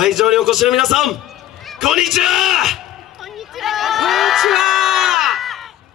会場にお越しの皆さんこんにちは！こんにちは。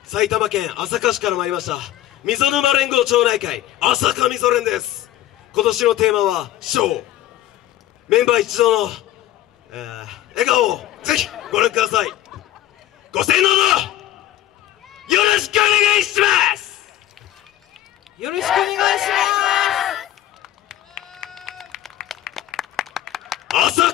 埼玉県朝霞市から参りました溝沼連合町内会朝霞溝連です。今年のテーマは「ショー」メンバー一同の、えー、笑顔を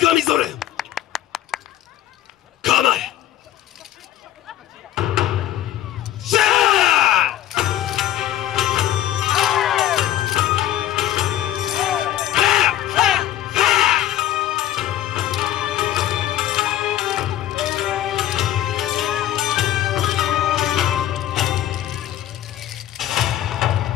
神身れ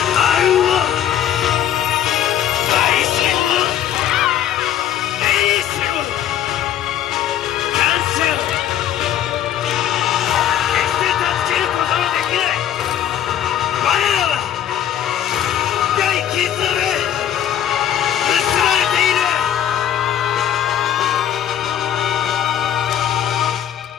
I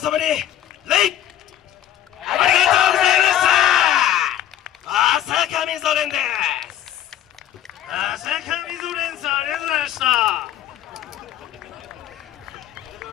様に